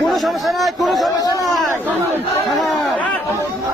কোনো সমস্যা নাই, কোনো সমস্যা নাই।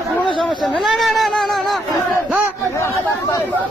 কোনো সমস্যা নাই। না না না না না না না।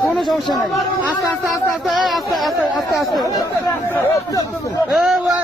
কোনো সমস্যা নাই। আস্তে আস্তে আস্তে আস্তে আস্তে আস্তে আস্তে আস্তে।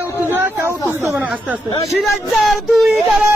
উত্তেজনা, কেউ উত্তেজিত হবে না। আস্তে আস্তে। সিরাজ্জার দুই গালে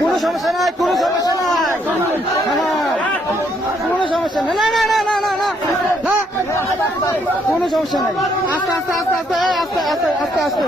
কোনো সমস্যা নাই, কোনো সমস্যা নাই। কোনো সমস্যা নাই। না না না না না না কোনো সমস্যা নাই। আস্তে আস্তে আস্তে আস্তে আস্তে আস্তে আস্তে আস্তে।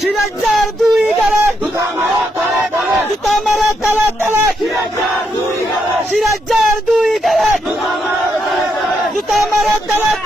সিরাজার দুই গালে। জুতা মারা তালা তালা। সিরাজার দুই গালে। জুতা মারা তালা।